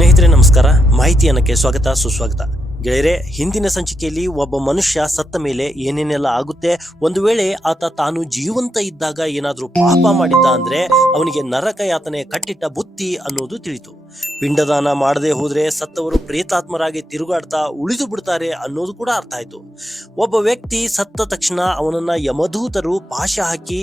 ಸ್ನೇಹಿತರೆ, ನಮಸ್ಕಾರ. ಮಾಹಿತಿ ಅನ್ನಕ್ಕೆ ಸ್ವಾಗತ, ಸುಸ್ವಾಗತ. ಗೆಳೆಯರೆ, ಹಿಂದಿನ ಸಂಚಿಕೆಯಲ್ಲಿ ಒಬ್ಬ ಮನುಷ್ಯ ಸತ್ತ ಮೇಲೆ ಏನೇನೆಲ್ಲ ಆಗುತ್ತೆ? ಒಂದು ವೇಳೆ ಆತ ತಾನು ಜೀವಂತ ಇದ್ದಾಗ ಏನಾದ್ರೂ ಪಾಪ ಮಾಡಿದ್ದ ಅಂದ್ರೆ ಅವನಿಗೆ ನರಕ ಯಾತನೆ, ಕಟ್ಟಿಟ್ಟ ಬುತ್ತಿ ಅನ್ನೋದು ತಿಳಿತು. ಪಿಂಡದಾನ ಮಾಡದೆ ಹೋದ್ರೆ ಸತ್ತವರು ಪ್ರೇತಾತ್ಮರಾಗಿ ತಿರುಗಾಡ್ತಾ ಉಳಿದು ಬಿಡ್ತಾರೆ ಅನ್ನೋದು ಕೂಡ ಅರ್ಥ ಆಯ್ತು. ಒಬ್ಬ ವ್ಯಕ್ತಿ ಸತ್ತ ತಕ್ಷಣ ಅವನನ್ನ ಯಮಧೂತರು ಪಾಶ ಹಾಕಿ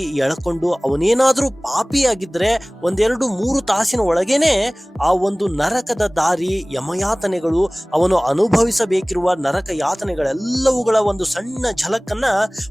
ಎಳ್ಕೊಂಡು ಅವನೇನಾದ್ರೂ ಪಾಪಿಯಾಗಿದ್ರೆ ಒಂದೆರಡು ಮೂರು ತಾಸಿನ ಒಳಗೇನೆ ಆ ಒಂದು ನರಕದ ದಾರಿ, ಯಮಯಾತನೆಗಳು, ಅವನು ಅನುಭವಿಸಬೇಕಿರುವ ನರಕ ಯಾತನೆಗಳೆಲ್ಲವುಗಳ ಒಂದು ಸಣ್ಣ ಝಲಕ್ಕನ್ನ,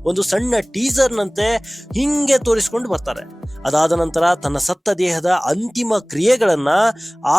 ಒಂದು ಸಣ್ಣ ಟೀಸರ್ನಂತೆ ಹಿಂಗೆ ತೋರಿಸ್ಕೊಂಡು ಬರ್ತಾರೆ. ಅದಾದ ನಂತರ ತನ್ನ ಸತ್ತ ದೇಹದ ಅಂತಿಮ ಕ್ರಿಯೆಗಳನ್ನ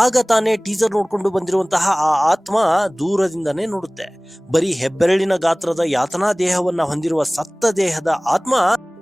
ಆಗ ತಾನೇ ಟೀಸರ್ ನೋಡ್ಕೊಂಡು ಬಂದಿರುವಂತಹ ಆ ಆತ್ಮ ದೂರದಿಂದನೇ ನೋಡುತ್ತೆ. ಬರೀ ಹೆಬ್ಬೆರಳಿನ ಗಾತ್ರದ ಯಾತನಾ ದೇಹವನ್ನ ಹೊಂದಿರುವ ಸತ್ತ ದೇಹದ ಆತ್ಮ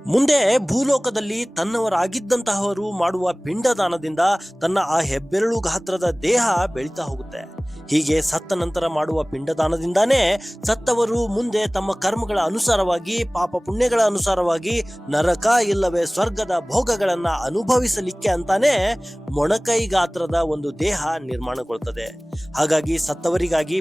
ಮುಂದೆ ಭೂಲೋಕದಲ್ಲಿ ತನ್ನವರಾಗಿದ್ದಂತಹವರು ಮಾಡುವ ಪಿಂಡದಾನದಿಂದ ತನ್ನ ಆ ಹೆಬ್ಬೆರಳು ಗಾತ್ರದ ದೇಹ ಬೆಳೀತಾ ಹೋಗುತ್ತೆ. ಹೀಗೆ ಸತ್ತ ನಂತರ ಮಾಡುವ ಪಿಂಡದಾನದಿಂದಾನೇ ಸತ್ತವರು ಮುಂದೆ ತಮ್ಮ ಕರ್ಮಗಳ ಅನುಸಾರವಾಗಿ, ಪಾಪ ಪುಣ್ಯಗಳ ಅನುಸಾರವಾಗಿ ನರಕ ಇಲ್ಲವೇ ಸ್ವರ್ಗದ ಭೋಗಗಳನ್ನ ಅನುಭವಿಸಲಿಕ್ಕೆ ಅಂತಾನೆ ಮೊಣಕೈ ಗಾತ್ರದ ಒಂದು ದೇಹ ನಿರ್ಮಾಣಗೊಳ್ತದೆ. ಹಾಗಾಗಿ ಸತ್ತವರಿಗಾಗಿ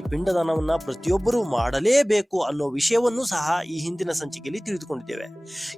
ಪಿಂಡದಾನವನ್ನ ಪ್ರತಿಯೊಬ್ಬರೂ ಮಾಡಲೇಬೇಕು ಅನ್ನೋ ವಿಷಯವನ್ನು ಸಹ ಈ ಹಿಂದಿನ ಸಂಚಿಕೆಯಲ್ಲಿ ತಿಳಿದುಕೊಂಡಿದ್ದೇವೆ.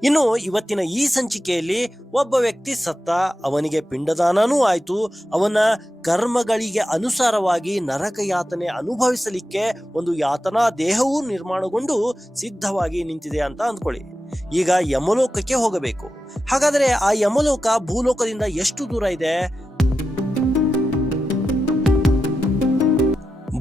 ಇನ್ನು ಇವತ್ತಿನ ಈ ಸಂಚಿಕೆಯಲ್ಲಿ ಒಬ್ಬ ವ್ಯಕ್ತಿ ಸತ್ತ, ಅವನಿಗೆ ಪಿಂಡದಾನನೂ ಆಯ್ತು. ಅವನ ಕರ್ಮಗಳಿಗೆ ಅನುಸಾರವಾಗಿ ನರಕ ಯಾತನೆ ಅನುಭವಿಸಲಿಕ್ಕೆ ಒಂದು ಯಾತನಾ ದೇಹವೂ ನಿರ್ಮಾಣಗೊಂಡು ಸಿದ್ಧವಾಗಿ ನಿಂತಿದೆ ಅಂತ ಅಂದ್ಕೊಳ್ಳಿ. ಈಗ ಯಮಲೋಕಕ್ಕೆ ಹೋಗಬೇಕು. ಹಾಗಾದ್ರೆ ಆ ಯಮಲೋಕ ಭೂಲೋಕದಿಂದ ಎಷ್ಟು ದೂರ ಇದೆ?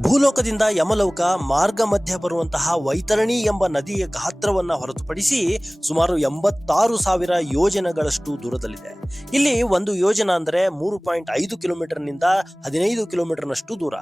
ಭೂಲೋಕದಿಂದ ಯಮಲೋಕ ಮಾರ್ಗ ಮಧ್ಯ ಬರುವಂತಹ ವೈತರಣಿ ಎಂಬ ನದಿಯ ಗಾತ್ರವನ್ನ ಹೊರತುಪಡಿಸಿ ಸುಮಾರು ಎಂಬತ್ತಾರು ಸಾವಿರ ಯೋಜನೆಗಳಷ್ಟು ದೂರದಲ್ಲಿದೆ. ಇಲ್ಲಿ ಒಂದು ಯೋಜನೆ ಅಂದ್ರೆ ಮೂರು ಪಾಯಿಂಟ್ ಐದು ಕಿಲೋಮೀಟರ್ನಿಂದ ಹದಿನೈದು ಕಿಲೋಮೀಟರ್ನಷ್ಟು ದೂರ.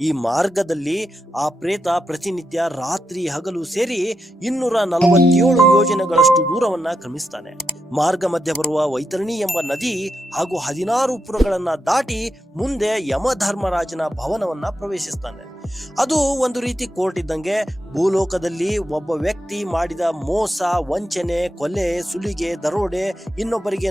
ಈ ಮಾರ್ಗದಲ್ಲಿ ಆ ಪ್ರೇತ ಪ್ರತಿನಿತ್ಯ ರಾತ್ರಿ ಹಗಲು ಸೇರಿ ಇನ್ನೂರ ನಲವತ್ತೇಳು ಯೋಜನೆಗಳಷ್ಟು ದೂರವನ್ನ ಕ್ರಮಿಸ್ತಾನೆ. ಮಾರ್ಗ ಮಧ್ಯ ಬರುವ ವೈತರಣಿ ಎಂಬ ನದಿ ಹಾಗೂ ಹದಿನಾರು ಪುರಗಳನ್ನ ದಾಟಿ ಮುಂದೆ ಯಮಧರ್ಮರಾಜನ ಭವನವನ್ನ ಪ್ರವೇಶಿಸ್ತಾನೆ. ಅದು ಒಂದು ರೀತಿ ಕೋರ್ಟ್ ಇದ್ದಂಗೆ ಭೂಲೋಕದಲ್ಲಿ ಒಬ್ಬ ವ್ಯಕ್ತಿ ಮಾಡಿದ ಮೋಸ, ವಂಚನೆ, ಕೊಲೆ, ಸುಲಿಗೆ, ದರೋಡೆ ಇನ್ನೊಬ್ಬರಿಗೆ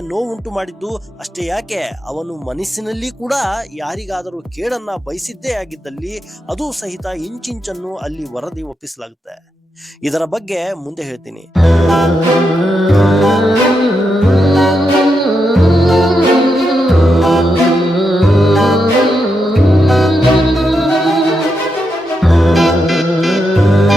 ನೋವುಂಟು ಮಾಡಿದ್ದು ಅಷ್ಟೇ ಯಾಕೆ? ಅವನು ಮನಸ್ಸಿನಲ್ಲಿ ಕೂಡ ಯಾರಿಗಾದರೂ ಕೇಡನ್ನ ಬಯಸಿದ್ದೇ ಆಗಿದ್ದಲ್ಲಿ ಅದು ಸಹಿತ ಇಂಚಿಂಚನ್ನು ಅಲ್ಲಿ ವರದಿ ಒಪ್ಪಿಸಲಾಗುತ್ತೆ. ಇದರ ಬಗ್ಗೆ ಮುಂದೆ ಹೇಳ್ತೀನಿ.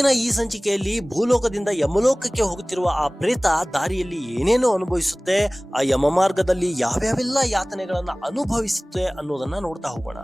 ಇವತ್ತಿನ ಈ ಸಂಚಿಕೆಯಲ್ಲಿ ಭೂಲೋಕದಿಂದ ಯಮಲೋಕಕ್ಕೆ ಹೋಗುತ್ತಿರುವ ಆ ಪ್ರೇತ ದಾರಿಯಲ್ಲಿ ಏನೇನು ಅನುಭವಿಸುತ್ತೆ, ಆ ಯಮ ಮಾರ್ಗದಲ್ಲಿ ಯಾವ್ಯಾವೆಲ್ಲ ಯಾತನೆಗಳನ್ನ ಅನುಭವಿಸುತ್ತೆ ಅನ್ನೋದನ್ನ ನೋಡ್ತಾ ಹೋಗೋಣ.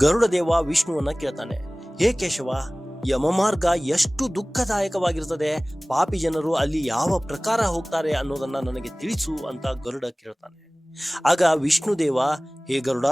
ಗರುಡ ದೇವ ವಿಷ್ಣುವನ್ನ ಕೇಳ್ತಾನೆ, ಹೇ ಕೇಶವ ಯಮ ಮಾರ್ಗ ಎಷ್ಟು ದುಃಖದಾಯಕವಾಗಿರ್ತದೆ, ಪಾಪಿ ಜನರು ಅಲ್ಲಿ ಯಾವ ಪ್ರಕಾರ ಹೋಗ್ತಾರೆ ಅನ್ನೋದನ್ನ ನನಗೆ ತಿಳಿಸು ಅಂತ ಗರುಡ ಕೇಳ್ತಾನೆ. ಆಗ ವಿಷ್ಣುದೇವ, ಹೇ ಗರುಡ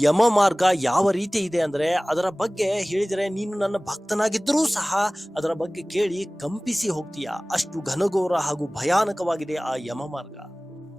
ಯಮ ಮಾರ್ಗ ಯಾವ ರೀತಿ ಇದೆ ಅಂದ್ರೆ ಅದರ ಬಗ್ಗೆ ಹೇಳಿದರೆ ನೀನು ನನ್ನ ಭಕ್ತನಾಗಿದ್ದರೂ ಸಹ ಅದರ ಬಗ್ಗೆ ಕೇಳಿ ಕಂಪಿಸಿ ಹೋಗ್ತೀಯ. ಅಷ್ಟು ಘನಘೋರ ಹಾಗೂ ಭಯಾನಕವಾಗಿದೆ ಆ ಯಮ ಮಾರ್ಗ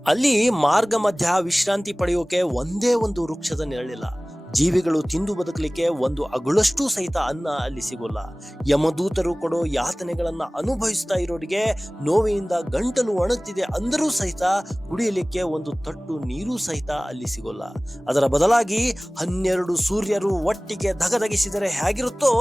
ಅಲ್ಲಿ ಮಾರ್ಗ ಮಧ್ಯ ವಿಶ್ರಾಂತಿ ಪಡೆಯೋಕೆ ಒಂದೇ ಒಂದು ವೃಕ್ಷದ ನೆರಳಿಲ್ಲ. ಜೀವಿಗಳು ತಿಂದು ಬದುಕಲಿಕ್ಕೆ ಒಂದು ಅಗುಳಷ್ಟು ಸಹಿತ ಅನ್ನ ಅಲ್ಲಿ ಸಿಗೋಲ್ಲ. ಯಮದೂತರು ಕೊಡೋ ಯಾತನೆಗಳನ್ನ ಅನುಭವಿಸ್ತಾ ಇರೋರಿಗೆ ನೋವಿನಿಂದ ಗಂಟಲು ಒಣಗ್ತಿದೆ ಅಂದರೂ ಸಹಿತ ಕುಡಿಯಲಿಕ್ಕೆ ಒಂದು ತಟ್ಟು ನೀರು ಸಹಿತ ಅಲ್ಲಿ ಸಿಗೋಲ್ಲ. ಅದರ ಬದಲಾಗಿ ಹನ್ನೆರಡು ಸೂರ್ಯರು ಒಟ್ಟಿಗೆ ಧಗಧಗಿಸಿದರೆ ಹೇಗಿರುತ್ತೋ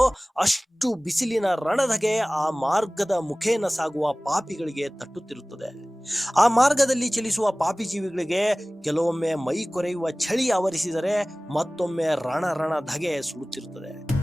ಅಷ್ಟು ಬಿಸಿಲಿನ ರಣಧಗೆ ಆ ಮಾರ್ಗದ ಮುಖೇನ ಸಾಗುವ ಪಾಪಿಗಳಿಗೆ ತಟ್ಟುತ್ತಿರುತ್ತದೆ. ಆ ಮಾರ್ಗದಲ್ಲಿ ಚಲಿಸುವ ಪಾಪಿ ಜೀವಿಗಳಿಗೆ ಕೆಲವೊಮ್ಮೆ ಮೈ ಕೊರೆಯುವ ಚಳಿ ಆವರಿಸಿದರೆ ಮತ್ತೊಮ್ಮೆ ರಣ ರಣ ಧಗೆ ಸುಡುತ್ತಿರುತ್ತದೆ.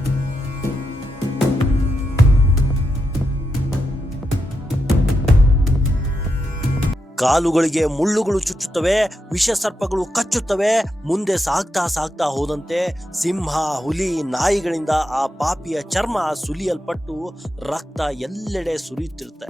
ಕಾಲುಗಳಿಗೆ ಮುಳ್ಳುಗಳು ಚುಚ್ಚುತ್ತವೆ ವಿಷ ಸರ್ಪಗಳು ಕಚ್ಚುತ್ತವೆ. ಮುಂದೆ ಸಾಗ್ತಾ ಸಾಗ್ತಾ ಹೋದಂತೆ ಸಿಂಹ, ಹುಲಿ, ನಾಯಿಗಳಿಂದ ಆ ಪಾಪಿಯ ಚರ್ಮ ಸುಲಿಯಲ್ಪಟ್ಟು ರಕ್ತ ಎಲ್ಲೆಡೆ ಸುರಿಯುತ್ತಿರುತ್ತೆ.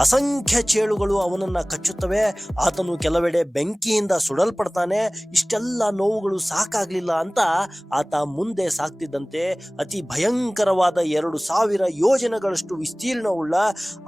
ಅಸಂಖ್ಯ ಚೇಳುಗಳು ಅವನನ್ನ ಕಚ್ಚುತ್ತವೆ. ಆತನು ಕೆಲವೆಡೆ ಬೆಂಕಿಯಿಂದ ಸುಡಲ್ಪಡ್ತಾನೆ. ಇಷ್ಟೆಲ್ಲ ನೋವುಗಳು ಸಾಕಾಗ್ಲಿಲ್ಲ ಅಂತ ಆತ ಮುಂದೆ ಸಾಕ್ತಿದ್ದಂತೆ ಅತಿ ಭಯಂಕರವಾದ ಎರಡು ಸಾವಿರ ಯೋಜನೆಗಳಷ್ಟು ವಿಸ್ತೀರ್ಣವುಳ್ಳ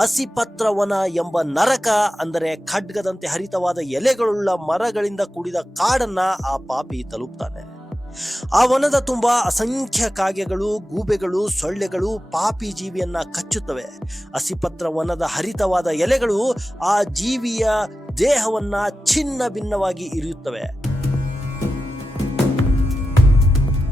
ಅಸಿಪತ್ರವನ ಎಂಬ ನರಕ ಅಂದರೆ ಖಡ್ಗದಂತೆ ಹರಿತವಾದ ಎಲೆಗಳುಳ್ಳ ಮರಗಳಿಂದ ಕೂಡಿದ ಕಾಡನ್ನ ಆ ಪಾಪಿ ತಲುಪ್ತಾನೆ. ಆ ವನದ ತುಂಬಾ ಅಸಂಖ್ಯ ಕಾಗೆಗಳು, ಗೂಬೆಗಳು, ಸೊಳ್ಳೆಗಳು ಪಾಪಿ ಜೀವಿಯನ್ನ ಕಚ್ಚುತ್ತವೆ. ಅಸಿಪತ್ರ ವನದ ಹರಿತವಾದ ಎಲೆಗಳು ಆ ಜೀವಿಯ ದೇಹವನ್ನ ಛಿನ್ನ ಭಿನ್ನವಾಗಿ ಇರಿಯುತ್ತವೆ.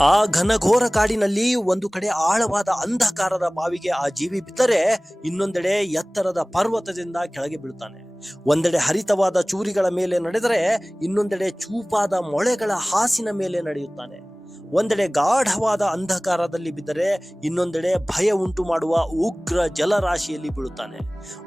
ಆ ಘನಘೋರ ಕಾಡಿನಲ್ಲಿ ಒಂದು ಕಡೆ ಆಳವಾದ ಅಂಧಕಾರದ ಬಾವಿಗೆ ಆ ಜೀವಿ ಬಿದ್ದರೆ ಇನ್ನೊಂದೆಡೆ ಎತ್ತರದ ಪರ್ವತದಿಂದ ಕೆಳಗೆ ಬೀಳುತ್ತಾನೆ. ಒಂದೆಡೆ ಹರಿತವಾದ ಚೂರಿಗಳ ಮೇಲೆ ನಡೆದರೆ ಇನ್ನೊಂದೆಡೆ ಚೂಪಾದ ಮೊಳೆಗಳ ಹಾಸಿನ ಮೇಲೆ ನಡೆಯುತ್ತಾನೆ. ಒಂದೆಡೆ ಗಾಢವಾದ ಅಂಧಕಾರದಲ್ಲಿ ಬಿದ್ದರೆ ಇನ್ನೊಂದೆಡೆ ಭಯ ಉಂಟು ಮಾಡುವ ಉಗ್ರ ಜಲರಾಶಿಯಲ್ಲಿ ಬೀಳುತ್ತಾನೆ.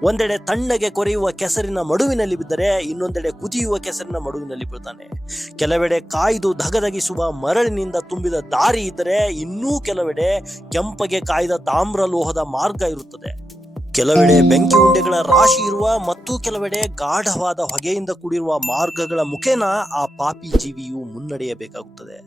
ಒಂದೆಡೆ ತಣ್ಣಗೆ ಕೊರೆಯುವ ಕೆಸರಿನ ಮಡುವಿನಲ್ಲಿ ಬಿದ್ದರೆ ಇನ್ನೊಂದೆಡೆ ಕುದಿಯುವ ಕೆಸರಿನ ಮಡುವಿನಲ್ಲಿ ಬೀಳುತ್ತಾನೆ. ಕೆಲವೆಡೆ ಕಾಯ್ದು ಧಗಧಗಿಸುವ ಮರಳಿನಿಂದ ತುಂಬಿದ ದಾರಿ ಇದ್ದರೆ ಇನ್ನೂ ಕೆಲವೆಡೆ ಕೆಂಪಗೆ ಕಾಯ್ದ ತಾಮ್ರ ಲೋಹದ ಮಾರ್ಗ ಇರುತ್ತದೆ. ಕೆಲವೆಡೆ ಬೆಂಕಿ ಉಂಡೆಗಳ ರಾಶಿ ಇರುವ ಮತ್ತು ಕೆಲವೆಡೆ ಗಾಢವಾದ ಹೊಗೆಯಿಂದ ಕೂಡಿರುವ ಮಾರ್ಗಗಳ ಮುಖೇನ ಆ ಪಾಪಿ ಜೀವಿಯು ಮುನ್ನಡೆಯಬೇಕಾಗುತ್ತದೆ.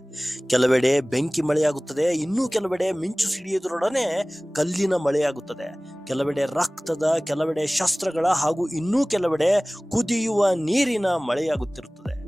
ಕೆಲವೆಡೆ ಬೆಂಕಿ ಮಳೆಯಾಗುತ್ತದೆ, ಇನ್ನೂ ಕೆಲವೆಡೆ ಮಿಂಚು ಸಿಡಿಯುವುದರೊಡನೆ ಕಲ್ಲಿನ ಮಳೆಯಾಗುತ್ತದೆ. ಕೆಲವೆಡೆ ರಕ್ತದ, ಕೆಲವೆಡೆ ಶಸ್ತ್ರಗಳ ಹಾಗೂ ಇನ್ನೂ ಕೆಲವೆಡೆ ಕುದಿಯುವ ನೀರಿನ ಮಳೆಯಾಗುತ್ತಿರುತ್ತದೆ.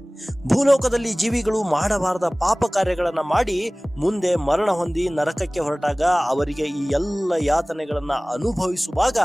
ಭೂಲೋಕದಲ್ಲಿ ಜೀವಿಗಳು ಮಾಡಬಾರದ ಪಾಪ ಕಾರ್ಯಗಳನ್ನು ಮಾಡಿ ಮುಂದೆ ಮರಣ ಹೊಂದಿ ನರಕಕ್ಕೆ ಹೊರಟಾಗ ಅವರಿಗೆ ಈ ಎಲ್ಲ ಯಾತನೆಗಳನ್ನ ಅನುಭವಿಸುವಾಗ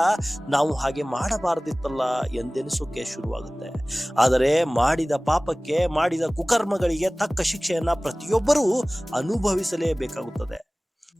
ನಾವು ಹಾಗೆ ಮಾಡಬಾರದಿತ್ತಲ್ಲ ಎಂದೆನಿಸೋಕೆ ಶುರುವಾಗುತ್ತೆ. ಆದರೆ ಮಾಡಿದ ಪಾಪಕ್ಕೆ ಮಾಡಿದ ಕುಕರ್ಮಗಳಿಗೆ ತಕ್ಕ ಶಿಕ್ಷೆಯನ್ನ ಪ್ರತಿಯೊಬ್ಬರೂ ಅನುಭವಿಸಲೇಬೇಕಾಗುತ್ತದೆ.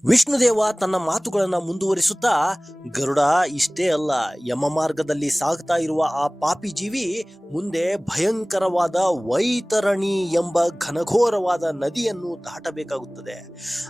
ವಿಷ್ಣುದೇವ ತನ್ನ ಮಾತುಗಳನ್ನು ಮುಂದುವರಿಸುತ್ತಾ, ಗರುಡ, ಇಷ್ಟೇ ಅಲ್ಲ, ಯಮ ಮಾರ್ಗದಲ್ಲಿ ಸಾಗ್ತಾ ಇರುವ ಆ ಪಾಪಿ ಜೀವಿ ಮುಂದೆ ಭಯಂಕರವಾದ ವೈತರಣಿ ಎಂಬ ಘನಘೋರವಾದ ನದಿಯನ್ನು ದಾಟಬೇಕಾಗುತ್ತದೆ.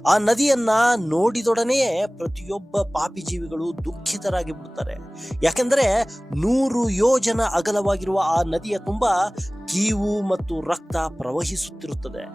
ಆ ನದಿಯನ್ನ ನೋಡಿದೊಡನೆಯೇ ಪ್ರತಿಯೊಬ್ಬ ಪಾಪಿ ಜೀವಿಗಳು ದುಃಖಿತರಾಗಿ ಬಿಡುತ್ತಾರೆ ಯಾಕೆಂದರೆ ನೂರು ಯೋಜನ ಅಗಲವಾಗಿರುವ ಆ ನದಿಯ ತುಂಬ ಕೀವು ಮತ್ತು ರಕ್ತ ಪ್ರವಹಿಸುತ್ತಿರುತ್ತದೆ.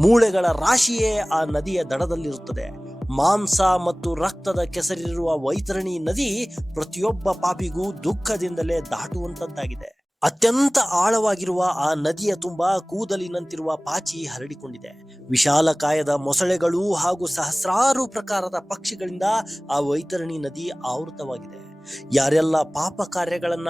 ಮೂಳೆಗಳ ರಾಶಿಯೇ ಆ ನದಿಯ ದಡದಲ್ಲಿರುತ್ತದೆ. ಮಾಂಸ ಮತ್ತು ರಕ್ತದ ಕೆಸರಿರುವ ವೈತರಣಿ ನದಿ ಪ್ರತಿಯೊಬ್ಬ ಪಾಪಿಗೂ ದುಃಖದಿಂದಲೇ ದಾಟುವಂತದ್ದಾಗಿದೆ. ಅತ್ಯಂತ ಆಳವಾಗಿರುವ ಆ ನದಿಯ ತುಂಬ ಕೂದಲಿನಂತಿರುವ ಪಾಚಿ ಹರಡಿಕೊಂಡಿದೆ. ವಿಶಾಲಕಾಯದ ಮೊಸಳೆಗಳು ಹಾಗೂ ಸಹಸ್ರಾರು ಪ್ರಕಾರದ ಪಕ್ಷಿಗಳಿಂದ ಆ ವೈತರಣಿ ನದಿ ಆವೃತವಾಗಿದೆ. ಯಾರೆಲ್ಲ ಪಾಪ ಕಾರ್ಯಗಳನ್ನ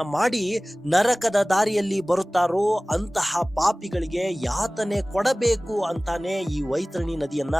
ಮಾಡಿ ನರಕದ ದಾರಿಯಲ್ಲಿ ಬರುತ್ತಾರೋ ಅಂತಹ ಪಾಪಿಗಳಿಗೆ ಯಾತನೆ ಕೊಡಬೇಕು ಅಂತಾನೆ ಈ ವೈತರಣಿ ನದಿಯನ್ನ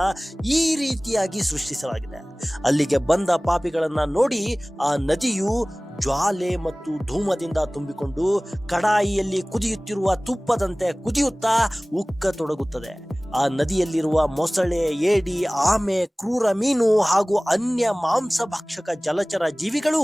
ಈ ರೀತಿಯಾಗಿ ಸೃಷ್ಟಿಸಲಾಗಿದೆ. ಅಲ್ಲಿಗೆ ಬಂದ ಪಾಪಿಗಳನ್ನ ನೋಡಿ ಆ ನದಿಯು ಜ್ವಾಲೆ ಮತ್ತು ಧೂಮದಿಂದ ತುಂಬಿಕೊಂಡು ಕಡಾಯಿಯಲ್ಲಿ ಕುದಿಯುತ್ತಿರುವ ತುಪ್ಪದಂತೆ ಕುದಿಯುತ್ತಾ ಉಕ್ಕ ತೊಡಗುತ್ತದೆ ಆ ನದಿಯಲ್ಲಿರುವ ಮೊಸಳೆ, ಏಡಿ, ಆಮೆ, ಕ್ರೂರ ಮೀನು ಹಾಗೂ ಅನ್ಯ ಮಾಂಸಭಕ್ಷಕ ಜಲಚರ ಜೀವಿಗಳು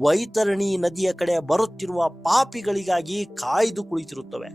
ವೈತರಣಿ ನದಿಯ ಕಡೆ ಬರುತ್ತಿರುವ ಪಾಪಿಗಳಿಗಾಗಿ ಕಾಯ್ದು ಕುಳಿತಿರುತ್ತವೆ.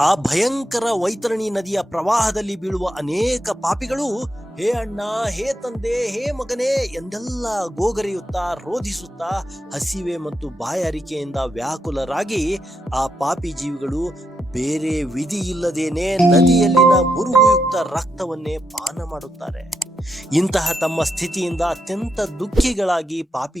ಆ ಭಯಂಕರ ವೈತರಣಿ ನದಿಯ ಪ್ರವಾಹದಲ್ಲಿ ಬೀಳುವ ಅನೇಕ ಪಾಪಿಗಳು ಹೇ ಅಣ್ಣ, ಹೇ ತಂದೆ, ಹೇ ಮಗನೇ ಎಂದೆಲ್ಲ ಗೋಗರಿಯುತ್ತಾ, ರೋಧಿಸುತ್ತಾ, ಹಸಿವೆ ಮತ್ತು ಬಾಯಾರಿಕೆಯಿಂದ ವ್ಯಾಕುಲರಾಗಿ ಆ ಪಾಪಿ ಜೀವಿಗಳು ಬೇರೆ ವಿಧಿ ಇಲ್ಲದೇನೆ ನದಿಯಲ್ಲಿನ ಮುರುಗುಯುಕ್ತ ರಕ್ತವನ್ನೇ ಪಾನ ಮಾಡುತ್ತಾರೆ. ಇಂತಹ ತಮ್ಮ ಸ್ಥಿತಿಯಿಂದ ಅತ್ಯಂತ ದುಃಖಿಗಳಾಗಿ ಪಾಪಿ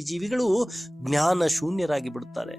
ಜೀವಿಗಳು ಜ್ಞಾನ ಶೂನ್ಯರಾಗಿ ಬಿಡುತ್ತಾರೆ.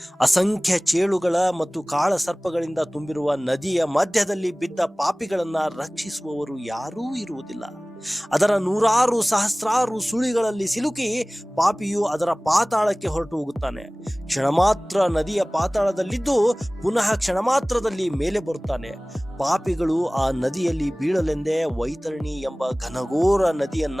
ಅಸಂಖ್ಯ ಚೇಳುಗಳ ಮತ್ತು ಕಾಳ ಸರ್ಪಗಳಿಂದ ತುಂಬಿರುವ ನದಿಯ ಮಧ್ಯದಲ್ಲಿ ಬಿದ್ದ ಪಾಪಿಗಳನ್ನ ರಕ್ಷಿಸುವವರು ಯಾರೂ ಇರುವುದಿಲ್ಲ. ಅದರ ನೂರಾರು ಸಹಸ್ರಾರು ಸುಳಿಗಳಲ್ಲಿ ಸಿಲುಕಿ ಪಾಪಿಯು ಅದರ ಪಾತಾಳಕ್ಕೆ ಹೊರಟು ಹೋಗುತ್ತಾನೆ. ಕ್ಷಣ ಮಾತ್ರ ನದಿಯ ಪಾತಾಳದಲ್ಲಿದ್ದು ಪುನಃ ಕ್ಷಣ ಮಾತ್ರದಲ್ಲಿ ಮೇಲೆ ಬರುತ್ತಾನೆ. ಪಾಪಿಗಳು ಆ ನದಿಯಲ್ಲಿ ಬೀಳಲೆಂದೇ ವೈತರಣಿ ಎಂಬ ಘನಘೋರ ನದಿಯನ್ನ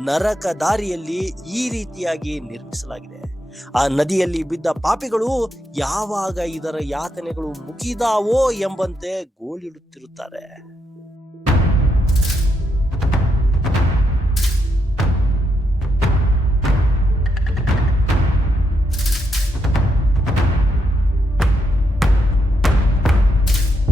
ನರಕ ದಾರಿಯಲ್ಲಿ ಈ ರೀತಿಯಾಗಿ ನಿರ್ಮಿಸಲಾಗಿದೆ. ಆ ನದಿಯಲ್ಲಿ ಬಿದ್ದ ಪಾಪಿಗಳು ಯಾವಾಗ ಇದರ ಯಾತನೆಗಳು ಮುಗಿದಾವೋ ಎಂಬಂತೆ ಗೋಳಿಡುತ್ತಿರುತ್ತಾರೆ.